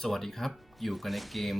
สวัสดีครับ อยู่กันในเกม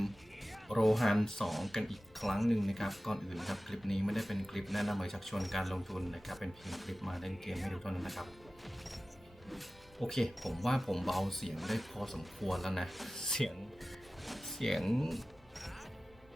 โรฮัน2 กันอีกครั้งหนึ่งนะครับ ก่อนอื่นครับ คลิปนี้ไม่ได้เป็นคลิปแนะนำหรือชักชวนการลงทุนนะครับ เป็นเพียงคลิปมาเล่นเกมให้ดูเท่านั้นนะครับ โอเค ผมว่าผมเบาเสียงได้พอสมควรแล้วนะ เสียง เสียง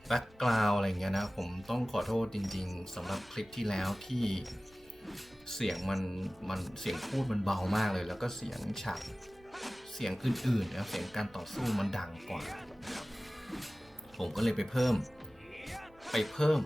แบ็กกราวอะไรเงี้ยนะ ผมต้องขอโทษจริง ๆสำหรับคลิปที่แล้วที่เสียงมันมันเสียงพูดมันเบามากเลย แล้วก็เสียงฉาก เสียงอื่นๆนะครับเสียงการต่อสู้มันดังกว่านะครับผมก็เลยไปเพิ่ม ไปเพิ่ม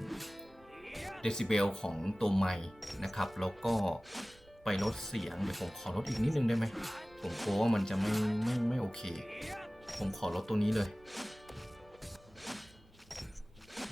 เดซิเบลของตัวไมค์นะครับ แล้วก็ไปลดเสียงเดี๋ยวผมขอลดอีกนิดนึงได้ไหมผมกลัวว่ามันจะไม่ไม่ไม่โอเค ผมขอลดตัวนี้เลย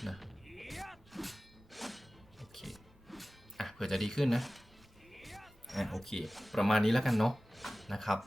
นะโอเคอะเผื่อจะดีขึ้นนะอะโอเค ประมาณนี้แล้วกันเนาะนะครับ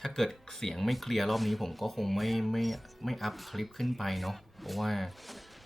ถ้าเกิดเสียงไม่เคลียร์รอบนี้ผมก็คงไม่ไม่ไม่อัพคลิปขึ้นไปเนาะเพราะว่า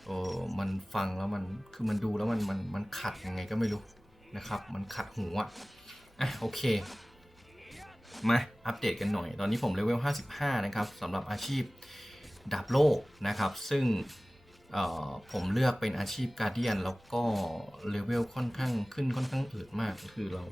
เออมันฟังแล้วมันคือมันดูแล้วมันมันมันขัดยังไงก็ไม่รู้นะครับ มันขัดหูอะอะโอเคมาอัปเดตกันหน่อย ตอนนี้ผมเลเวล 55 นะครับสำหรับอาชีพดาบโลกนะครับ ซึ่งออผมเลือกเป็นอาชีพการเดียน แล้วก็เลเวลค่อนข้างขึ้นค่อนข้างอืดมาก คือเรา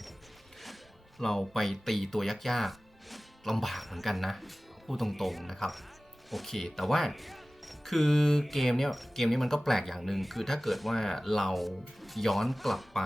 เราไปตีตัวยากๆ ลำบากเหมือนกันนะพูดตรงๆนะครับ โอเค แต่ว่าคือเกมเนี้ยเกมนี้มันก็แปลกอย่างหนึ่งคือถ้าเกิดว่าเราย้อนกลับไป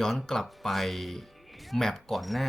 ย้อนกลับไปแมปก่อนหน้า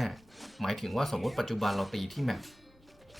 หมายถึงว่าสมมติปัจจุบันเราตีที่แมป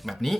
แมปนี้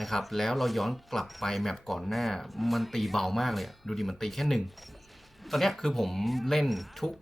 นะครับ แล้วเราย้อนกลับไปแมปก่อนหน้า มันตีเบามากเลยดูดิมันตีแค่หนึ่งตอนเนี้ยคือผมเล่นทุก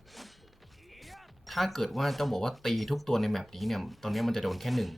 ถ้าเกิดว่าต้องบอกว่าตีทุกตัวในแมปนี้เนี่ย ตอนนี้มันจะโดนแค่หนึ่ง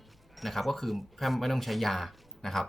นะครับก็คือแค่ไม่ต้องใช้ยานะครับ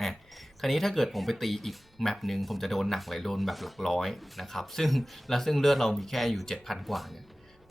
อะคราวนี้ถ้าเกิดผมไปตีอีกแมปหนึ่งผมจะโดนหนักเลยโดนแบบหลักร้อยนะครับซึ่งแล้วซึ่งเลือดเรามีแค่อยู่ 7,000 กว่าเนี่ย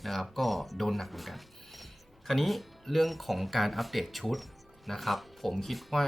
นะครับก็โดนหนักเหมือนกัน คราวนี้เรื่องของการอัปเดตชุดนะครับผมคิดว่า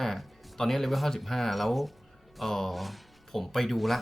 ตอนนี้เลเวล55 แล้วเออผมไปดูละ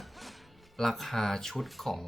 ราคาชุดของ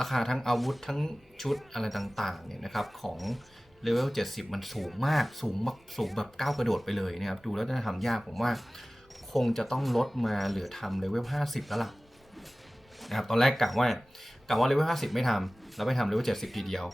ราคาทั้งอาวุธทั้งชุดอะไรต่างๆเนี่ยนะครับของ เลเวล70 มันสูงมากสูงมากสูงแบบก้าวกระโดดไปเลยนะครับ ดูแล้วจะทำยากผมว่า คงจะต้องลดมาเหลือทำเลเวล50 แล้วล่ะนะครับตอนแรกกะว่ากะว่าเลเวล50 ไม่ทำแล้วไปทำเลเวล70 ทีเดียว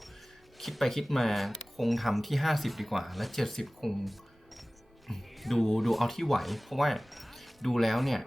คิดไปคิดมาคงทำที่ 50 ดีกว่า และ 70 คง ดูดูเอาที่ไหว เพราะว่าดูแล้วเนี่ย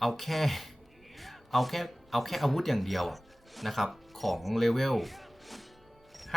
เอาแค่ เอาแค่เอาแค่อาวุธอย่างเดียวนะครับ ของเลเวล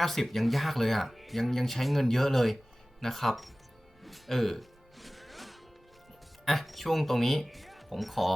50 ยังยากเลยอะ่ะ ยังยังใช้เงินเยอะเลยนะครับ เออ อะ ช่วงตรงนี้ผมขอ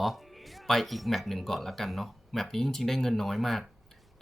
ไปอีกแมปหนึ่งก่อนแล้วกันเนาะ แมปนี้จริงๆ ได้เงินน้อยมาก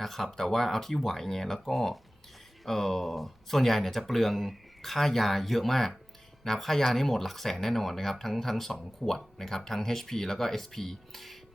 นะครับ แต่ว่าเอาที่ไหวไง แล้วก็ เออส่วนใหญ่เนี่ยจะเปลืองค่ายาเยอะมากนะครับ ค่ายานี่หมดหลักแสนแน่นอนนะครับ ทั้งทั้งสองขวดนะครับ ทั้ง HP แล้วก็ SP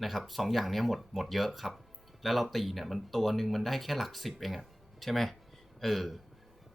นะครับสองอย่างนี้หมดหมดเยอะครับ แล้วเราตีเนี่ยมันตัวหนึ่งมันได้แค่หลักสิบเองอะใช่ไหม เออ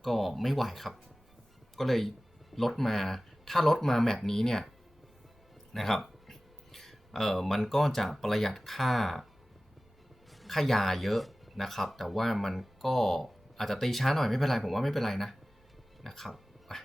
ก็ไม่ไหวครับ ก็เลยลดมา ถ้าลดมาแมปนี้เนี่ยนะครับ เออมันก็จะประหยัดค่าค่ายาเยอะนะครับ แต่ว่ามันก็อาจจะตีช้าหน่อยไม่เป็นไรผมว่าไม่เป็นไรนะนะครับ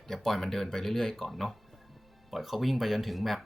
เดี๋ยวปล่อยมันเดินไปเรื่อยๆก่อนเนาะปล่อยเขาวิ่งไปจนถึงแมป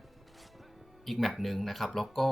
อีกแมปหนึ่งนะครับ แล้วก็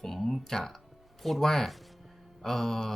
ผมจะพูดว่าเออ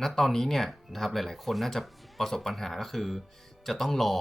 ณตอนนี้เนี่ยนะครับหลาย ๆ คนน่าจะประสบปัญหาก็คือ จะต้องรอ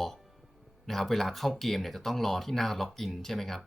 นะครับเวลาเข้าเกมเนี่ยจะต้องรอที่หน้าล็อกอินใช่ไหมครับ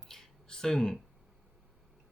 ซึ่ง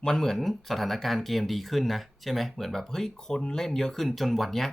มันเหมือนสถานการณ์เกมดีขึ้นนะใช่ไหมเหมือนแบบเฮ้ยคนเล่นเยอะขึ้นจนวันเนี้ย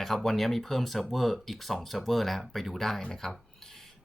นะครับวันเนี้ยมีเพิ่มเซิร์ฟเวอร์อีก2เซิร์ฟเวอร์แล้วไปดูได้นะครับ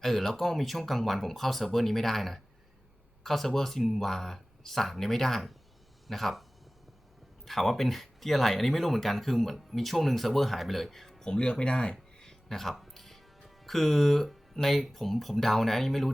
เออแล้วก็มีช่วงกลางวันผมเข้าเซิร์ฟเวอร์นี้ไม่ได้นะ เข้าเซิร์ฟเวอร์ซินวาสามเนี่ยไม่ได้นะครับ ถามว่าเป็นที่อะไร อันนี้ไม่รู้เหมือนกันคือเหมือนมีช่วงหนึ่งเซิร์ฟเวอร์หายไปเลย ผมเลือกไม่ได้นะครับ คือในผมผมเดานะอันนี้ไม่รู้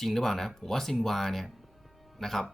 จริงหรือเปล่านะผมว่าซินวาเนี่ยนะครับ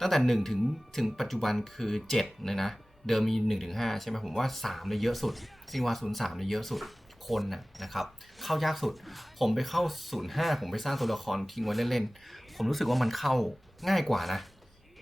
ตั้งแต่1ถึงถึงปัจจุบันคือ7เลยนะเดิมมี1ถึง5ใช่ไหมผมว่า3เลยเยอะสุดซินวา0 3เลยเยอะสุดคนนะนะครับเข้ายากสุด ผมไปเข้า 05 ผมไปสร้างตัวละครทิ้งไว้เล่นๆ ผมรู้สึกว่ามันเข้าง่ายกว่านะ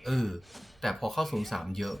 เออแต่พอเข้า 03 เยอะ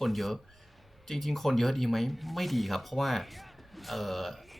คนเยอะ จริง ๆ คนเยอะดีไหมไม่ดีครับ เพราะว่าเ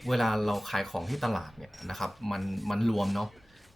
เวลาเราขายของที่ตลาดเนี่ยนะครับมันมันรวมเนาะ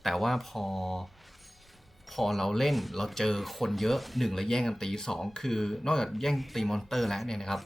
แต่ว่าพอพอเราเล่นเราเจอคนเยอะหนึ่งแล้วแย่งกันตีสองคือนอกจากแย่งตีมอนสเตอร์แล้วเนี่ยนะครับ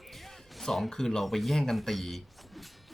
สองคือเราไปแย่งกันตี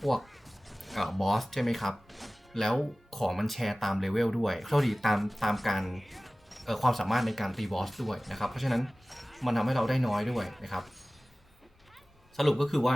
พวกอบอสใช่ไหมครับ แล้วของมันแชร์ตามเลเวลด้วยเข้าดีตามตามการ ความสามารถในการตีบอสด้วยนะครับ เพราะฉะนั้นมันทำให้เราได้น้อยด้วยนะครับ สรุปก็คือว่า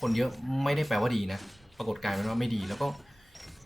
คนเยอะไม่ได้แปลว่าดีนะ ปรากฏกายเป็นว่าไม่ดี แล้วก็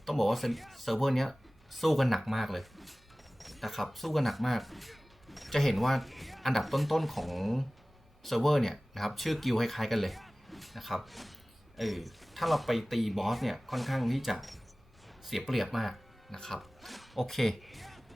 ต้องบอกว่าเซิร์เซิร์ฟเวอร์เนี้ยสู้กันหนักมากเลยนะครับ สู้กันหนักมาก จะเห็นว่าอันดับต้นๆของเซิร์ฟเวอร์เนี่ยนะครับชื่อกิลคล้ายๆกันเลยนะครับเออถ้าเราไปตีบอสเนี่ยค่อนข้างที่จะเสียเปรียบมากนะครับ โอเค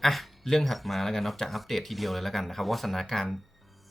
อะ เรื่องถัดมาแล้วกันนอกจากอัปเดตทีเดียวเลยแล้วกันนะครับ ว่าสถานการณ์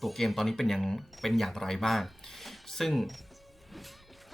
ตัวเกมตอนนี้เป็นยังเป็นอย่างไรบ้าง ซึ่ง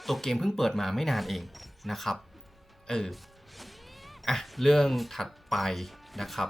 ตัวเกมเพิ่งเปิดมาไม่นานเองนะครับเอออะเรื่องถัดไปนะครับ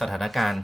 สถานการณ์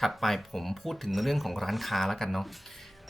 ถัดไปผมพูดถึงเรื่องของร้านค้าแล้วกันเนาะ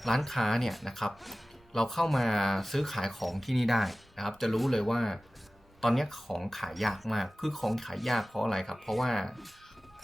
ร้านค้าเนี่ยนะครับ เราเข้ามาซื้อขายของที่นี่ได้นะครับ จะรู้เลยว่าตอนนี้ของขายยากมากคือของขายยากเพราะอะไรครับ เพราะว่า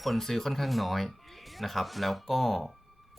คนซื้อค่อนข้างน้อยนะครับ แล้วก็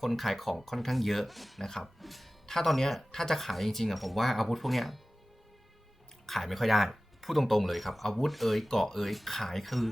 คนขายของค่อนข้างเยอะนะครับ ถ้าตอนนี้ถ้าจะขายจริงๆอะผมว่าอาวุธพวกเนี้ยขายไม่ค่อยได้พูดตรงๆเลยครับ อาวุธเอ่ยเกาะเอ่ยขายคือ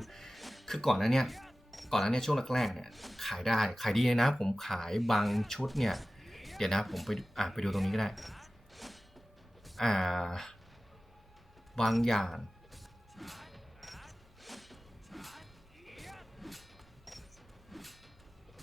คือก่อนหน้าเนี้ยก่อนหน้าเนี้ยช่วงแรกๆเนี่ยขายได้ขายดีเลยนะ ผมขายบางชุดเนี่ย เดี๋ยวนะผมไปอะไปดูตรงนี้ก็ได้ อ่า บางอย่าง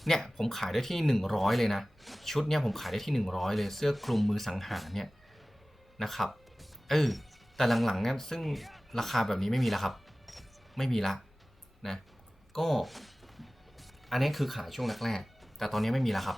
เนี่ยผมขายได้ที่ 100 เลยนะ ชุดเนี่ยผมขายได้ที่ 100 เลยเสื้อคลุมมือสังหารเนี่ยนะครับเออแต่หลังๆเนี่ยซึ่งราคาแบบนี้ไม่มีแล้วครับ ไม่มีละนะก็อันนี้คือขายช่วงแรกๆแต่ตอนนี้ไม่มีแล้วครับ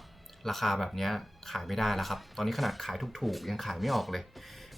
ราคาแบบเนี้ยขายไม่ได้แล้วครับ ตอนนี้ขนาดขายถูกๆยังขายไม่ออกเลย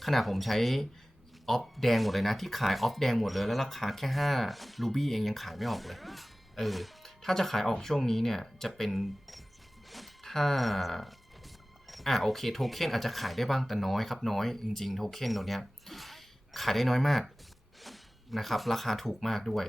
ขนาดผมใช้ออฟแดงหมดเลยนะที่ขายออฟแดงหมดเลยแล้วราคาแค่5รูบี้เองยังขายไม่ออกเลย เออ ถ้าจะขายออกช่วงนี้เนี่ยจะเป็นถ้าอ่าโอเคโทเค็นอาจจะขายได้บ้างแต่น้อยครับน้อยจริงๆโทเค็นตัวเนี้ยขายได้น้อยมากนะครับราคาถูกมากด้วย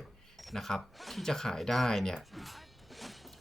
นะครับ ที่จะขายได้เนี่ย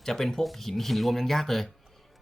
จะเป็นพวกหินหินรวมยังยากเลย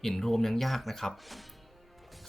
หินรวมยังยากนะครับ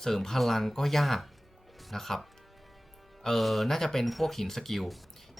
เสริมพลังก็ยากนะครับเออน่าจะเป็นพวกหินสกิล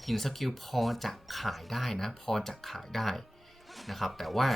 หินสกิลพอจะขายได้นะ พอจะขายได้ นะครับ แต่ว่า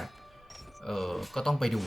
เออก็ต้องไปดู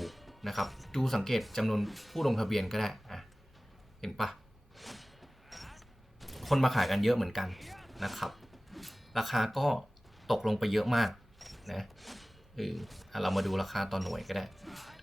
นะครับ ดูสังเกตจำนวนผู้ลงทะเบียนก็ได้อะเห็นปะคนมาขายกันเยอะเหมือนกันนะครับ ราคาก็ตกลงไปเยอะมากนะเออเรามาดูราคาต่อหน่วยก็ได้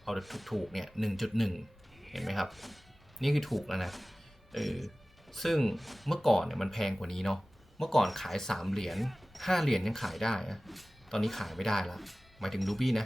เอาถูกๆเนี่ยหนึ่งจุดหนึ่งเห็นไหมครับ นี่คือถูกแล้วนะเออซึ่งเมื่อก่อนเนี่ยมันแพงกว่านี้เนาะเมื่อก่อนขายสามเหรียญห้าเหรียญยังขายได้นะ ตอนนี้ขายไม่ได้แล้วหมายถึงรูบี้นะ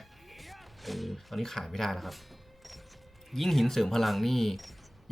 เออตอนนี้ขายไม่ได้แล้วครับ ยิ่งหินเสริมพลังนี่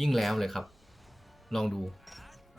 ยิ่งแล้วเลยครับ ลองดู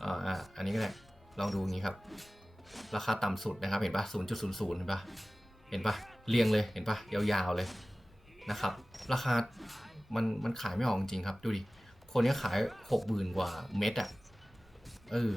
อ่าอ่าอันนี้ก็ได้ลองดูงี้ครับ ราคาต่ำสุดนะครับ เห็นปะ0.00เห็นปะเห็นปะเรียงเลยเห็นปะยาวๆเลยนะครับ ราคามันมันขายไม่ออกจริงครับ ดูดิคนนี้ขายหกหมื่นกว่าเม็ดอะเออ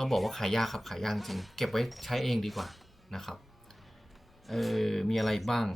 ต้องบอกว่าขายยากครับขายยากจริง เก็บไว้ใช้เองดีกว่านะครับ เออมีอะไรบ้าง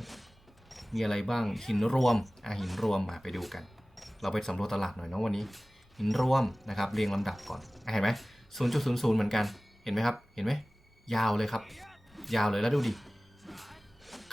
มีอะไรบ้างหินรวม อะหินรวมมาไปดูกัน เราไปสำรวจตลาดหน่อยนะวันนี้ หินรวมนะครับเรียงลำดับก่อนอเห็นไหมศูนย์จุดศูนย์ศูนย์เหมือนกัน เห็นไหมครับ เห็นไหม ยาวเลยครับ ยาวเลยแล้วดูดิ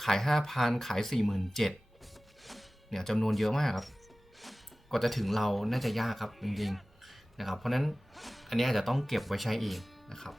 ขายห้าพันขายสี่หมื่นเจ็ดเนี่ยจำนวนเยอะมากครับ กว่าจะถึงเราน่าจะยากครับจริงๆนะครับ เพราะนั้น อันนี้อาจจะต้องเก็บไว้ใช้เองนะครับ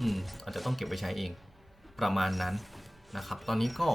อืมอาจจะต้องเก็บไว้ใช้เองประมาณนั้นนะครับ ตอนนี้ก็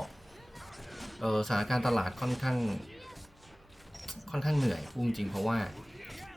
เออสถานการณ์ตลาดค่อนข้าง ค่อนข้างเหนื่อยพูดจริงเพราะว่า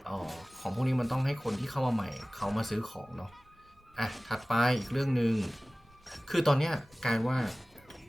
ออของพวกนี้มันต้องให้คนที่เข้ามาใหม่เขามาซื้อของเนาะอะถัดไปอีกเรื่องหนึ่งคือตอนเนี้ยกลายว่า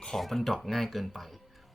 ของมันดรอปง่ายเกินไป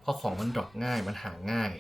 เพราะของมันดรอปง่ายมันหาง่าย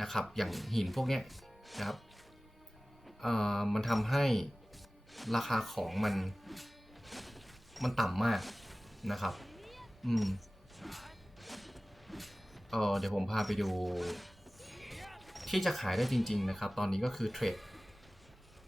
นะครับ อย่างหินพวกเนี้ยนะครับ มันทำให้ราคาของมัน มันต่ำมากนะครับ อืมเออเดี๋ยวผมพาไปดู ที่จะขายได้จริง ๆ นะครับ ตอนนี้ก็คือเทรด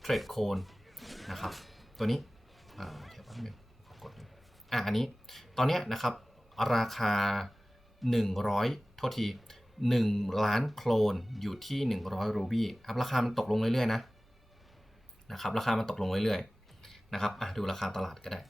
เทรดโคนนะครับ ตัวนี้เดี๋ยวแป๊บนึงขอกดหนึ่งอะอันนี้ตอนนี้นะครับ ราคา 100โทษที1ล้านโคลนอยู่ที่ 100รูบี้ครับราคามันตกลงเรื่อยๆนะ นะครับราคามันตกลงเรื่อยๆนะครับอะดูราคาตลาดก็ได้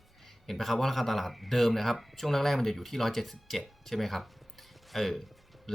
เห็นไหมครับว่าราคาตลาดเดิมนะครับ ช่วงแรกๆมันจะอยู่ที่ 177 ใช่ไหมครับเออ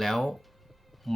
แล้ว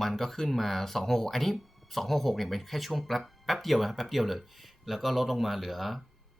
มันก็ขึ้นมา 266 อันนี้ 266เนี่ยเป็นแค่ช่วงแป๊บแป๊บเดียวนะครับแป๊บเดียวเลย แล้วก็ลดลงมาเหลือ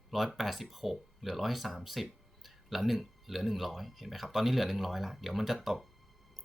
186 เหลือ 130เหลือ1เหลือ 100 เห็นไหมครับ ตอนนี้เหลือ 100ละเดี๋ยวมันจะตก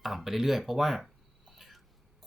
ต่ำไปเรื่อยๆ เพราะว่า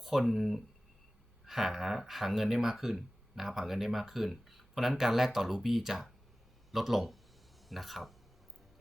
คนหาหาเงินได้มากขึ้นนะครับหาเงินได้มากขึ้น เพราะนั้นการแลกต่อรูบี้จะลดลงนะครับ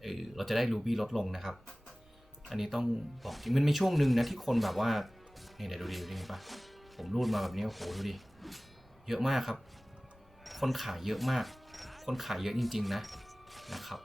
เออเราจะได้รูบี้ลดลงนะครับ อันนี้ต้องบอกจริงมันมีช่วงหนึ่งนะที่คนแบบว่าเนี่ยเดี๋ยวดูดิดูดิปะผมรูดมาแบบนี้โอ้โหดูดิเยอะมากครับ คนขายเยอะมาก คนขายเยอะจริง ๆ นะนะครับ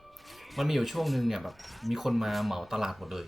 มันมีอยู่ช่วงหนึ่งเนี่ยแบบมีคนมาเหมาตลาดหมดเลย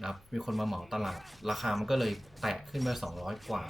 นะครับมีคนมาเหมาตลาด ราคามันก็เลยแตะขึ้นไป200 กว่า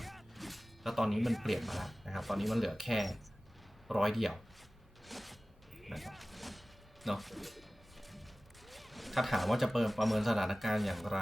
แล้วตอนนี้มันเปลี่ยนมาแล้วนะครับ ตอนนี้มันเหลือแค่ ร้อยเดียวนะครับเนาะถ้าถามว่าจะเปิดประเมินสถานการณ์อย่างไร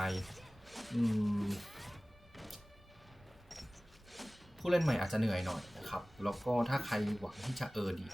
ผู้เล่นใหม่อาจจะเหนื่อยหน่อยนะครับ แล้วก็ถ้าใครหวังที่จะเออดี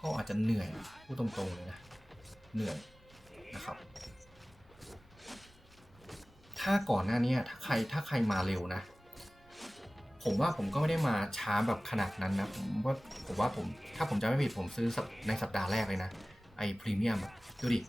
ก็อาจจะเหนื่อยพูดตรงๆเลยนะเหนื่อยนะครับ ถ้าก่อนหน้านี้ถ้าใครถ้าใครมาเร็วนะ ผมว่าผมก็ไม่ได้มาช้าแบบขนาดนั้นนะ ผมว่าผมว่าผม ถ้าผมจำไม่ผิดผมซื้อในสัปดาห์แรกเลยนะ ไอ้พรีเมียมอะดูดิ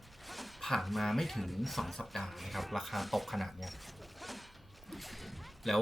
ผ่านมาไม่ถึง 2 สัปดาห์นะครับ ราคาตกขนาดเนี้ย แล้ว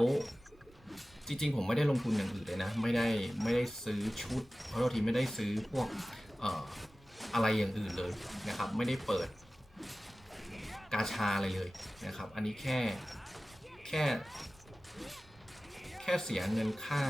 จริงๆ ผมไม่ได้ลงทุนอย่างอื่นเลยนะ ไม่ได้ไม่ได้ซื้อชุดเพราะทีไม่ได้ซื้อพวกเอ่ออะไรอย่างอื่นเลยนะครับ ไม่ได้เปิดกาชาอะไรเลยนะครับ อันนี้แค่แค่ ค่เสียเงินค่า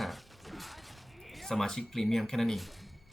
สมาชิกพรีเมียมแค่นั้นเอง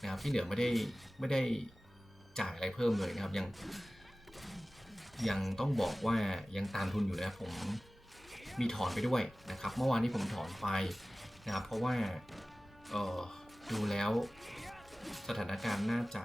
นะครับที่เหลือไม่ได้ไม่ได้จ่ายอะไรเพิ่มเลยนะครับยัง ยังต้องบอกว่ายังตามทุนอยู่นะครับผมมีถอนไปด้วยนะครับ เมื่อวานนี้ผมถอนไปนะครับเพราะว่าเออดูแล้วสถานการณ์น่าจะ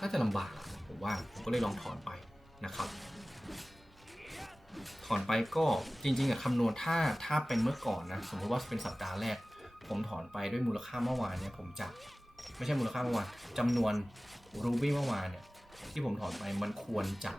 น่าจะลำบากผมว่าผมก็เลยลองถอนไปนะครับ ถอนไปก็จริงๆอะคำนวณถ้าถ้าเป็นเมื่อก่อนนะสมมติว่าเป็นสัปดาห์แรก ผมถอนไปด้วยมูลค่าเมื่อวานเนี่ยผมจะไม่ใช่มูลค่าเมื่อวานจำนวนรูบี้เมื่อวานเนี่ยที่ผมถอนไปมันควรจะ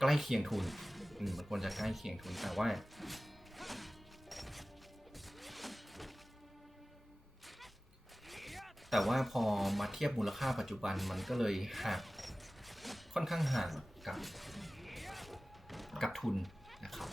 ใกล้เคียงทุนอืมมันควรจะใกล้เคียงทุนแต่ว่า แต่ว่าพอมาเทียบมูลค่าปัจจุบันมันก็เลยห่างค่อนข้างห่างกับ กับทุนนะครับ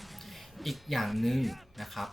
อีกอย่างหนึ่งนะครับ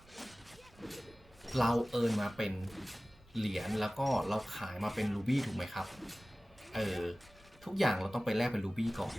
เราเอินมาเป็นเหรียญแล้วก็เราขายมาเป็นรูบี้ถูกไหมครับ เออทุกอย่างเราต้องไปแลกเป็นรูบี้ก่อน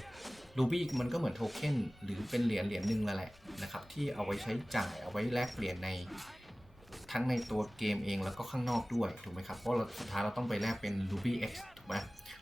รูบี้มันก็เหมือนโทเค็นหรือเป็นเหรียญเหรียญหนึ่งแล้วแหละนะครับที่เอาไว้ใช้จ่ายเอาไว้แลกเปลี่ยนในทั้งในตัวเกมเองแล้วก็ข้างนอกด้วยถูกไหมครับ เพราะเราสุดท้ายเราต้องไปแลกเป็น Ruby X ถูกไหม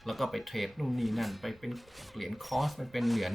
แล้วก็ไปเทรดนู่นนี่นั่น ไปเป็นเหรียญคอสไปเป็นเหรียญ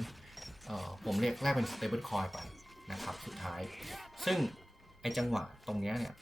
ผมเรียกแลกเป็น stable coin ไปนะครับสุดท้าย ซึ่งไอจังหวะตรงนี้เนี่ย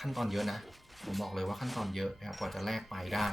ขั้นตอนเยอะนะ ผมบอกเลยว่าขั้นตอนเยอะนะครับกว่าจะแลกไปได้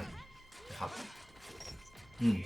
นะครับอืม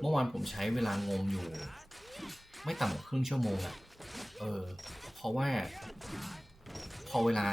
เมื่อวานผมใช้เวลางมอยู่ ไม่ต่ำกว่าครึ่งชั่วโมงอะเออเพราะว่า พอเวลา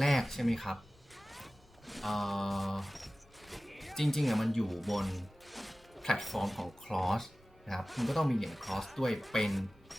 แรกใช่ไหมครับเออจริงๆอะมันอยู่บนแพลตฟอร์มของ Cross นะครับคุณก็ต้องมีเหรียญ Cross ด้วยเป็น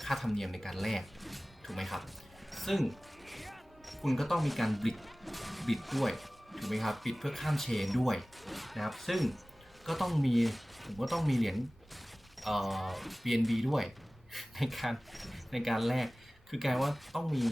ค่าธรรมเนียมในการแลกถูกไหมครับ ซึ่งคุณก็ต้องมีการบิดบิดด้วยถูกไหมครับบิดเพื่อข้ามเชนด้วยนะครับ ซึ่งก็ต้องมีผมก็ต้องมีเหรียญเอ่อ BNB ด้วยในการในการแลกคือแกลว่าต้องมี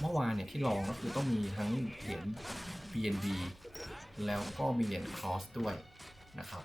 เมื่อวานเนี่ยที่ลองก็คือต้องมีทั้งเหรียญ BNB แล้วก็มีเหรียญ Cross ด้วยนะครับ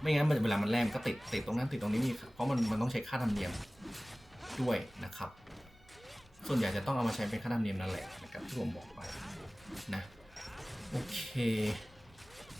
ไม่งั้นเวลามันแลมก็ติดติดตรงนั้นติดตรงนี้มีเพราะมันมันต้องใช้ค่าธรรมเนียมด้วยนะครับ ส่วนใหญ่จะต้องเอามาใช้เป็นค่าธรรมเนียมนั่นแหละนะครับที่ผมบอกไปนะโอเค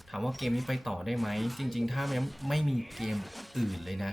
ถามว่าเกมนี้ไปต่อได้ไหมจริง ๆ ถ้าไม่ไม่มีเกมอื่นเลยนะ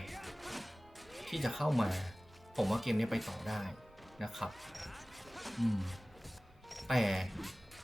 ที่จะเข้ามา ผมว่าเกมนี้ไปต่อได้นะครับ อืมแต่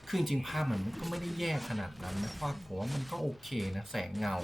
คือจริงภาพมันก็ไม่ได้แย่ขนาดนั้นนะว่าผมว่ามันก็โอเคนะแสงเงา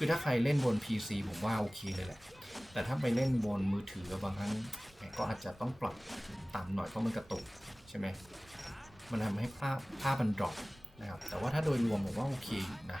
คือถ้าใครเล่นบน PC ผมว่าโอเคเลยแหละ แต่ถ้าไปเล่นบนมือถือบางครั้งก็อาจจะต้องปรับต่ำหน่อยเพราะมันกระตุกใช่ไหมมันทำให้ภาพภาพมันดรอปนะครับแต่ว่าถ้าโดยรวมผมว่าโอเคนะ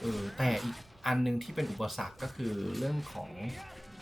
เออแต่อีกอันหนึงที่เป็นอุปสรรคก็คือเรื่องของ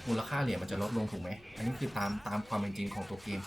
มูลค่าเหรียญมันจะลดลงถูกไหม อันนี้คือตามตามความเป็นจริงของตัวเกม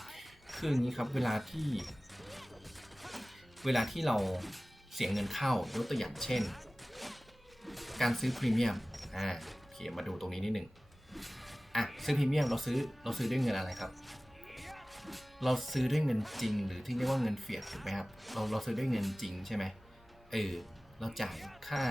คืออย่างนี้ครับเวลาที่ เวลาที่เราเสียเงินเข้ายกตัวอย่างเช่น การซื้อพรีเมียมอ่าโอเคมาดูตรงนี้นิดหนึ่งอะซื้อพรีเมียมเราซื้อเราซื้อด้วยเงินอะไรครับ เราซื้อด้วยเงินจริง หรือที่เรียกว่าเงินเฟียดถูกไหมครับเราเราซื้อด้วยเงินจริงใช่ไหมเออเราจ่ายค่า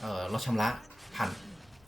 เออเราชำระผ่าน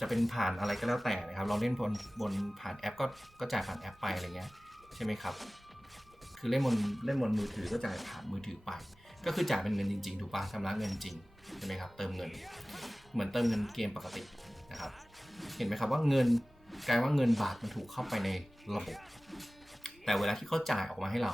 จะเป็นผ่านอะไรก็แล้วแต่นะครับ เราเล่นบนบนผ่านแอปก็ก็จ่ายผ่านแอปไปอะไรเงี้ยใช่ไหมครับ คือเล่นบนเล่นบนมือถือก็จ่ายผ่านมือถือไป ก็คือจ่ายเป็นเงินจริงๆ ถูกปะชำระเงินจริงใช่ไหมครับ เติมเงิน เหมือนเติมเงินเกมปกตินะครับ เห็นไหมครับว่าเงินกลายว่าเงินบาทมันถูกเข้าไปในระบบ แต่เวลาที่เขาจ่ายออกมาให้เรา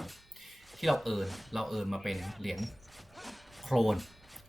ที่เราเอินเราเอินมาเป็นเหรียญโครน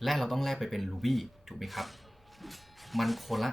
และเราต้องแลกไปเป็นรูบี้ถูกไหมครับ มันโคนละ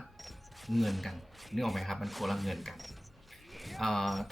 เงินกันนึกออกไหมครับ มันโคนละเงินกัน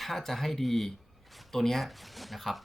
ถ้าจะให้ดีตัวเนี้ยนะครับ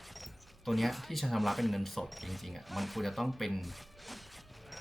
ตัวเนี้ยที่จะชำระเป็นเงินสดจริงๆอะมันควรจะต้องเป็น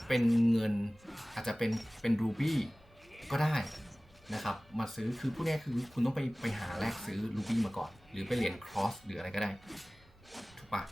เป็นเงินอาจจะเป็นเป็นรูบี้ก็ได้นะครับมาซื้อคือผู้นี้คือคุณต้องไปไปหาแลกซื้อรูบี้มาก่อน หรือไปเหรียญครอสหรืออะไรก็ได้ถูกปะ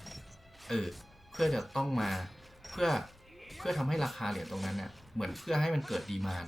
เออเพื่อจะต้องมาเพื่อเพื่อทำให้ราคาเหรียญตรงนั้นน่ะเหมือนเพื่อให้มันเกิดดีมาน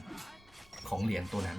ของเหรียญตัวนั้น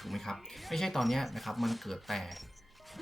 ถูกไหมครับ ไม่ใช่ตอนเนี้ยนะครับมันเกิดแต่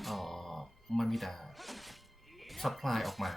เออมันมีแต่ ซัพพลายออกมา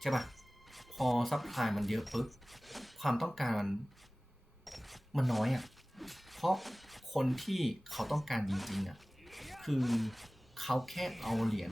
ใช่ปะพอซัพพลายมันเยอะปุ๊บความต้องการมันมันน้อยอะ่ะ เพราะคนที่เขาต้องการจริงๆอะ่ะ คือเขาแค่เอาเหรียญ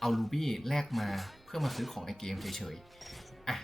เอารูบี้แลกมาเพื่อมาซื้อของในเกมเฉยๆ อะ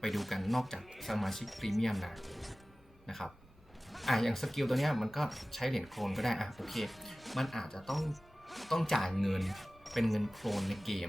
ไปดูกันนอกจากสมาชิกพรีเมียมนะนะครับ อะอย่างสกิลตัวเนี้ยมันก็ใช้เหรียญโครนก็ได้ อะโอเค มันอาจจะต้องต้องจ่ายเงิน เป็นเงินโครนในเกม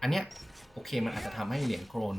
อันเนี้ยโอเคมันอาจจะทำให้เหรียญโครน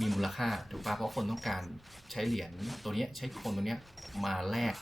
มีมูลค่าถูกปะเพราะคนต้องการใช้เหรียญตัวเนี้ยใช้โครนตัวเนี้ยมาแลก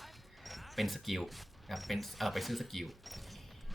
เป็นสกิลนะครับเป็นเออไปซื้อสกิล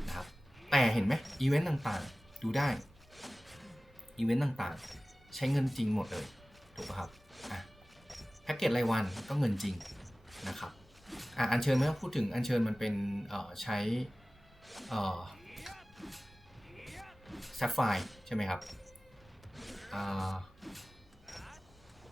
นะครับแต่เห็นไหมอีเวนต์ต่างๆ ดูได้อีเวนต์ต่างๆ ใช้เงินจริงหมดเลยถูกปะครับอะแพ็กเกจรายวันก็เงินจริงนะครับอะอันเชิญไม่ต้องพูดถึงอันเชิญมันเป็นเอ่อใช้เอ่อ ซฟไฟใช่ไหมครับ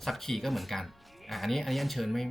สัตว์ขี่ก็เหมือนกันอ่าอันนี้อันนี้อันเชิญไม่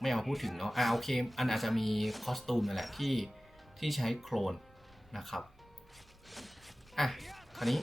ไม่เอาพูดถึงเนาะอ่าโอเคอันอาจจะมีคอสตูมนั่นแหละที่ที่ใช้โครนนะครับอะคราวนี้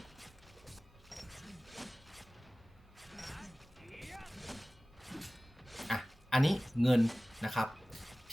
อะอันนี้เงินนะครับ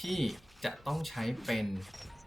ที่จะต้องใช้เป็น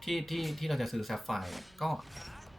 ที่ที่ที่เราจะซื้อแซฟไฟร์ก็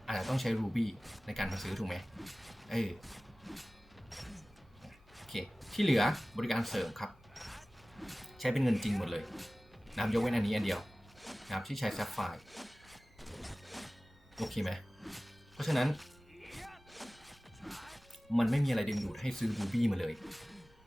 อาจจะต้องใช้ Ruby ในการมาซื้อถูกไหมเออโอเค ที่เหลือบริการเสริมครับ ใช้เป็นเงินจริงหมดเลยนะครับยกเว้นอันนี้อันเดียวนะครับที่ใช้แซฟไฟร์โอเคไหมเพราะฉะนั้น มันไม่มีอะไรดึงดูดให้ซื้อ Ruby มาเลย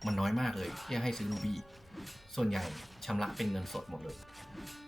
มันน้อยมากเลยที่จะให้ซื้อ Ruby ส่วนใหญ่ชำระเป็นเงินสดหมดเลย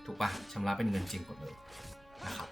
ถูกปะชำระเป็นเงินจริงหมดเลยนะครับ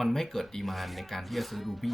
มันไม่เกิดดีมานในการที่จะซื้อ Ruby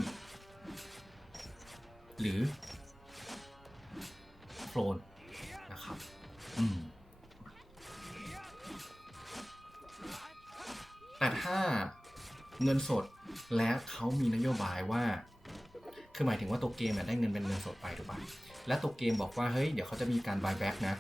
หรือโคลนนะครับ อืมแต่ถ้าเงินสดและเขามีนโยบายว่า คือหมายถึงว่าตัวเกมเนี่ยได้เงินเป็นเงินสดไปถูกปะและตัวเกมบอกว่าเฮ้ยเดี๋ยวเขาจะมีการ buy back นะ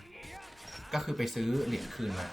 ก็คือไปซื้อเหรียญคืนมา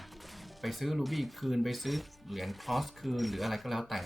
ไปซื้อรูบี้คืนไปซื้อเหรียญคอสคืนหรืออะไรก็แล้วแต่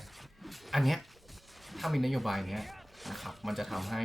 อันเนี้ยถ้ามีนโยบายเนี้ยนะครับมันจะทำให้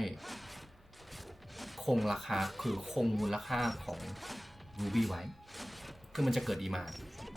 คงราคาคือคงมูลค่าของรูบี้ไว้ คือมันจะเกิดดีมา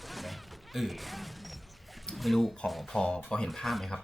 เห็นไหมเออไม่รู้พอพอพอเห็นภาพไหมครับ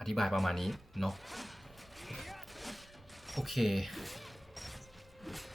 อธิบายประมาณนี้เนาะโอเค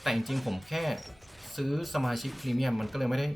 แต่จริงๆผมแค่ซื้อสมาชิกพรีเมียมมันก็เลยไม่ได้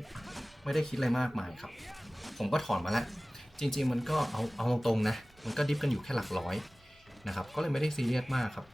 ไม่ได้คิดอะไรมากมายครับ ผมก็ถอนมาแล้ว จริง ๆ มันก็เอาเอาตรงๆนะ มันก็ดิฟกันอยู่แค่หลักร้อยนะครับ ก็เลยไม่ได้ซีเรียสมากครับ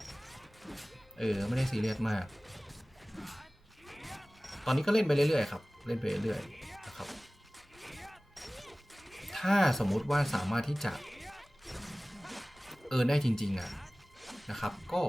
เออ ไม่ได้ซีเรียสมาก ตอนนี้ก็เล่นไปเรื่อยๆครับ เล่นไปเรื่อยๆนะครับ ถ้าสมมุติว่าสามารถที่จะเออได้จริงๆอะนะครับ ก็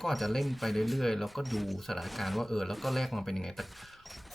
ก็อาจจะเล่นไปเรื่อยๆ แล้วก็ดูสถานการณ์ว่าเออ แล้วก็แลกมาเป็นยังไงแต่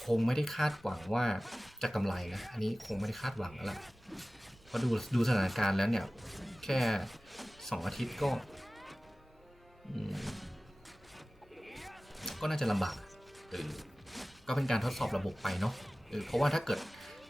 คงไม่ได้คาดหวังว่าจะกำไรนะอันนี้คงไม่ได้คาดหวังแล้วล่ะเพราะดูดูสถานการณ์แล้วเนี่ย แค่สองอาทิตย์ก็อืมก็น่าจะลำบากเออก็เป็นการทดสอบระบบไปเนาะเออเพราะว่าถ้าเกิด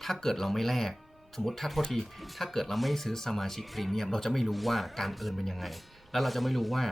ถ้าเกิดเราไม่แลกสมมติถ้าโทษที ถ้าเกิดเราไม่ซื้อสมาชิกพรีเมียม เราจะไม่รู้ว่าการเอินเป็นยังไง แล้วเราจะไม่รู้ว่า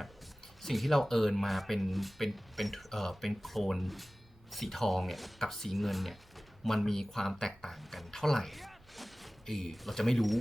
สิ่งที่เราเอินมาเป็นเป็นเป็นเอ่อเป็นโคลน สีทองเนี่ยกับสีเงินเนี่ยมันมีความแตกต่างกันเท่าไหร่เออเราจะไม่รู้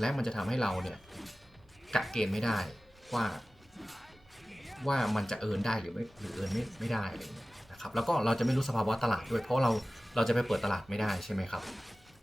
และมันจะทำให้เราเนี่ยกะเกณฑ์ไม่ได้ว่า ว่ามันจะเอินได้หรือไม่หรือเอินไม่ไม่ได้อะไรอย่างเงี้ยนะครับแล้วก็เราจะไม่รู้สภาวะตลาดด้วยเพราะเราเราจะไปเปิดตลาดไม่ได้ใช่ไหมครับ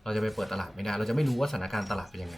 เราจะไปเปิดตลาดไม่ได้ เราจะไม่รู้ว่าสถานการณ์ตลาดเป็นยังไง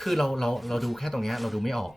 คือเราเราเราดูแค่ตรงเนี้ยเราดูไม่ออก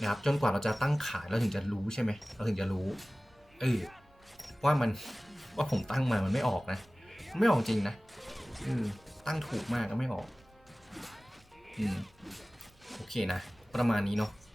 นะครับจนกว่าเราจะตั้งขายเราถึงจะรู้ใช่ไหมเราถึงจะรู้เออว่ามัน ว่าผมตั้งมามันไม่ออกนะ ไม่ออกจริงนะ อืม ตั้งถูกมากก็ไม่ออก อืม โอเคนะ ประมาณนี้เนาะนะ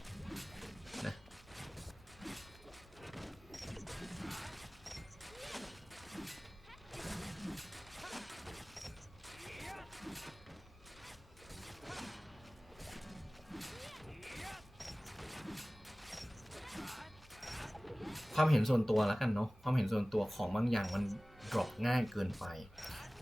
ความเห็นส่วนตัวแล้วกันเนาะความเห็นส่วนตัวของบางอย่างมันดรอปง่ายเกินไป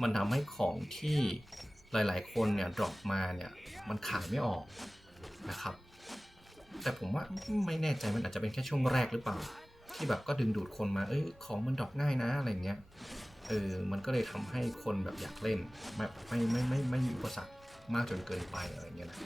มันทำให้ของที่หลาย ๆ คนเนี่ยดรอปมาเนี่ยมันขายไม่ออกนะครับ แต่ผมว่าไม่แน่ใจมันอาจจะเป็นแค่ช่วงแรกหรือเปล่า ที่แบบก็ดึงดูดคนมาเอ้ยของมันดรอปง่ายนะอะไรเงี้ยเออมันก็เลยทำให้คนแบบอยากเล่นแบบไม่ไม่ไม่ไม่มีอุปสรรคมากจนเกินไปอะไรเงี้ยนะ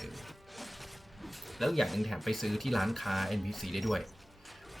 ออแล้วอย่างหนึ่งแถมไปซื้อที่ร้านค้า NPC ได้ด้วย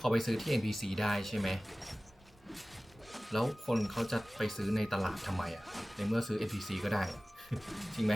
พอไปซื้อที่ NPC ได้ใช่ไหม แล้วคนเขาจะไปซื้อในตลาดทำไมอะในเมื่อซื้อ NPC ก็ได้ จริงไหม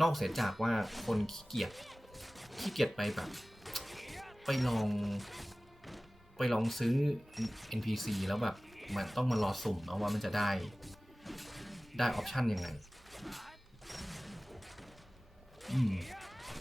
นอกเสียจากว่าคนขี้เกียจ ขี้เกียจไปแบบ ไปลอง ไปลองซื้อ NPC แล้วแบบมันต้องมารอสุ่มเนาะว่ามันจะได้ ได้ออปชันยังไง อืม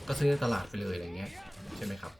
ก็ซื้อในตลาดไปเลยอะไรเงี้ย ใช่ไหมครับ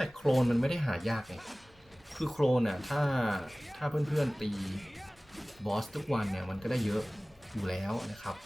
แต่โครนมันไม่ได้หายากไงคือโครนอะถ้าถ้าเพื่อนๆตีบอสทุกวันเนี่ยมันก็ได้เยอะอยู่แล้วนะครับ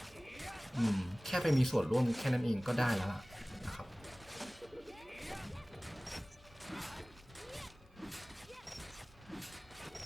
อืมแค่ไปมีส่วนร่วมแค่นั้นเองก็ได้แล้วล่ะนะครับ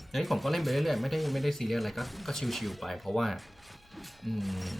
อย่างนี้ผมก็เล่นไปเรื่อยๆไม่ได้ไม่ได้ซีเรียสอะไรก็ก็ชิวๆไป เพราะว่า อืม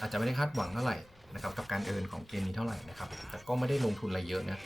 อาจจะไม่ได้คาดหวังเท่าไหร่นะครับกับการเอินของเกมนี้เท่าไหร่นะครับ แต่ก็ไม่ได้ลงทุนอะไรเยอะนะ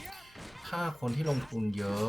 ถ้าคนที่ลงทุนเยอะ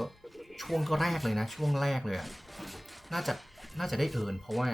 ช่วงก็แรกเลยนะ ช่วงแรกเลยน่าจะน่าจะได้เอินเพราะว่า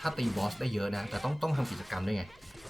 ถ้าตีบอสได้เยอะนะ แต่ต้องต้องทำกิจกรรมด้วยไง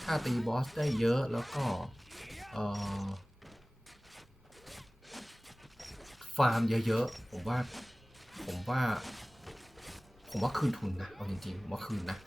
ถ้าตีบอสได้เยอะแล้วก็เออฟาร์มเยอะๆผมว่าผมว่า ผมว่าคืนทุนนะเอาจริงๆผมว่าคืนนะ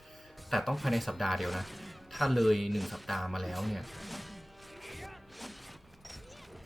แต่ต้องภายในสัปดาห์เดียวนะ ถ้าเลยหนึ่งสัปดาห์มาแล้วเนี่ย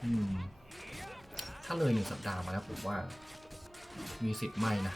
อืม ถ้าเลยหนึ่งสัปดาห์มาแล้วผมว่า มีสิทธิ์ไม่นะ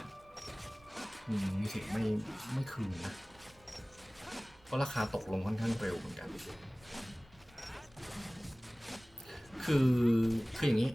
มีสิทธิ์ไม่ไม่คืนนะ เพราะราคาตกลงค่อนข้างเร็วเหมือนกัน คือคืออย่างนี้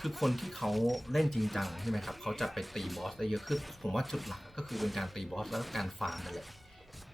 คือคนที่เขาเล่นจริงจังใช่ไหมครับเขาจะไปตีบอสได้เยอะคือผมว่าจุดหลักก็คือเป็นการตีบอสแล้วก็การฟาร์มนั่นแหละ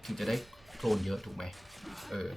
ถึงจะได้โคลนเยอะถูกไหมเออ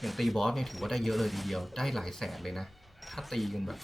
อย่างตีบอสเนี่ยถือว่าได้เยอะเลยทีเดียวได้หลายแสนเลยนะ ถ้าตีกันแบบ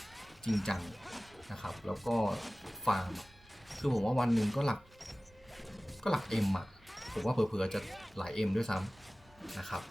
จริงจังนะครับ แล้วก็ฟาร์ม คือผมว่าวันหนึ่งก็หลัก ก็หลักเอ็มอะ ผมว่าเผื่อๆจะหลายเอ็มด้วยซ้ำนะครับ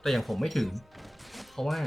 แต่อย่างผมไม่ถึง เพราะว่า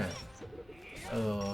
เออ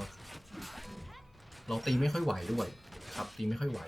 เราตีไม่ค่อยไหวด้วยครับตีไม่ค่อยไหว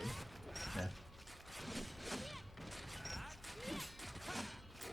นะ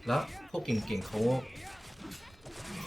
แล้วพวกเก่งๆเขา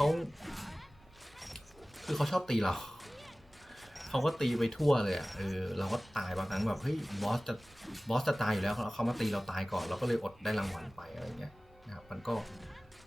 เขาคือเขาชอบตีเราเขาก็ตีไปทั่วเลยอะเออเราก็ตายบางครั้งแบบเฮ้ยบอสจะบอสจะตายอยู่แล้วแล้วเขามาตีเราตายก่อนเราก็เลยอดได้รางวัลไปอะไรเงี้ยนะครับมันก็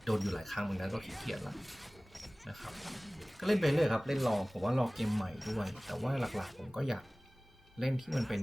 โดนอยู่หลายครั้งเหมือนกันก็ขี้เกียจละนะครับ ก็เล่นไปเรื่อยครับ เล่นรอผมว่ารอเกมใหม่ด้วย แต่ว่าหลักๆผมก็อยากเล่นที่มันเป็น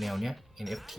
แนวเนี้ย NFT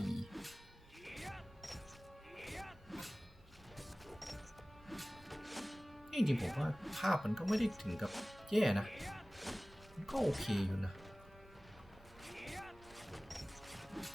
จริงๆผมว่าภาพมันก็ไม่ได้ถึงกับแย่นะ มันก็โอเคอยู่นะ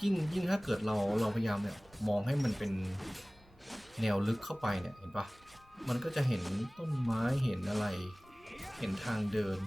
ยิ่งยิ่งถ้าเกิดเราเราพยายามเนี่ยมองให้มันเป็นแนวลึกเข้าไปเนี่ยเห็นปะมันก็จะเห็นต้นไม้เห็นอะไร เห็นทางเดิน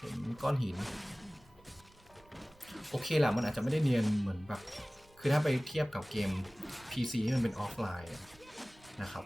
เห็นก้อนหิน โอเคแหละมันอาจจะไม่ได้เนียนเหมือนแบบ คือถ้าไปเทียบกับเกม PC ที่มันเป็นออฟไลน์นะครับ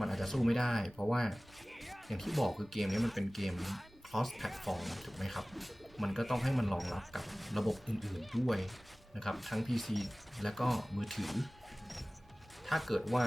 มันอาจจะสู้ไม่ได้ เพราะว่า อย่างที่บอกคือเกมนี้มันเป็นเกม cross platform ถูกไหมครับ มันก็ต้องให้มันรองรับกับระบบอื่นๆด้วยนะครับ ทั้ง PC และก็มือถือ ถ้าเกิดว่า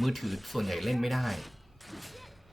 มือถือส่วนใหญ่เล่นไม่ได้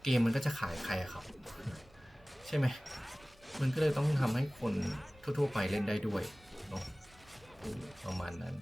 เกมมันก็จะขายใครครับ ใช่ไหม มันก็เลยต้องทำให้คนทั่วๆไปเล่นได้ด้วยเนาะประมาณนั้น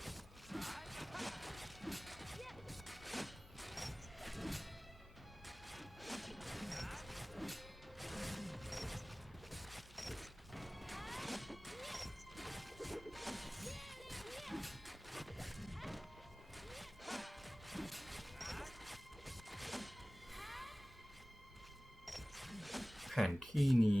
แผนที่นี้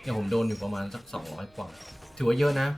เนี่ยผมโดนอยู่ประมาณสักสองร้อยกว่า ถือว่าเยอะนะ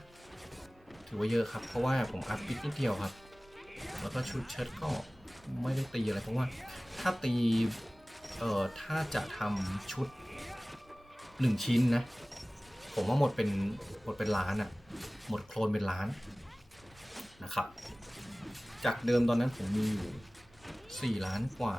ถือว่าเยอะครับ เพราะว่าผมอัพปิดนิดเดียวครับ แล้วก็ชุดเชิ้ตก็ไม่ได้ตีอะไรเพราะว่า ถ้าตี เอ่อ ถ้าจะทำชุดหนึ่งชิ้นนะ ผมว่าหมดเป็นหมดเป็นล้านอะ่ะ หมดโคลนเป็นล้าน นะครับ จากเดิมตอนนั้นผมมีอยู่ 4 ล้านกว่า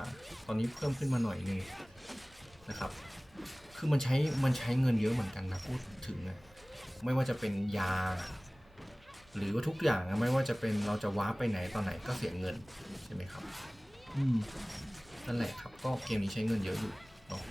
ตอนนี้เพิ่มขึ้นมาหน่อยนึงนะครับ คือมันใช้มันใช้เงินเยอะเหมือนกันนะพูดถึงนะไม่ว่าจะเป็นยา หรือว่าทุกอย่างนะไม่ว่าจะเป็นเราจะว้าร์ปไปไหนตอนไหนก็เสียเงินใช่ไหมครับ อืมนั่นแหละครับ ก็เกมนี้ใช้เงินเยอะอยู่เนาะ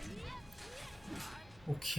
โอเค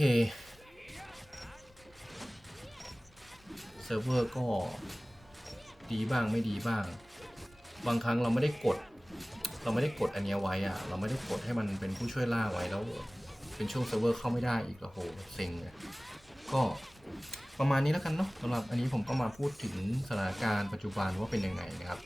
เซิร์ฟเวอร์ก็ ดีบ้างไม่ดีบ้าง บางครั้งเราไม่ได้กด เราไม่ได้กดอันนี้ไว้อะเราไม่ได้กดให้มันเป็นผู้ช่วยล่าไว้แล้วเป็นช่วงเซิร์ฟเวอร์เข้าไม่ได้อีกโอ้โหเซ็งเลยก็ประมาณนี้แล้วกันเนาะสำหรับอันนี้ผมก็มาพูดถึงสถานการณ์ปัจจุบันว่าเป็นยังไงนะครับ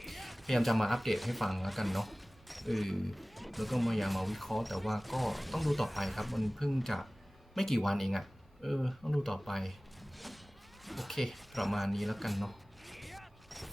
พยายามจะมาอัปเดตให้ฟังแล้วกันเนาะเออแล้วก็มาอยางมาวิเคราะห์ แต่ว่าก็ต้องดูต่อไปครับ มันเพิ่งจะไม่กี่วันเองอะเออ ต้องดูต่อไป โอเค ประมาณนี้แล้วกันเนาะ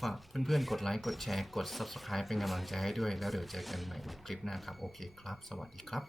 ฝากเพื่อนๆ กดไลค์ กดแชร์ กด Subscribe เป็นกำลังใจให้ด้วย แล้วเดี๋ยวเจอกันใหม่ในคลิปหน้าครับ โอเคครับ สวัสดีครับ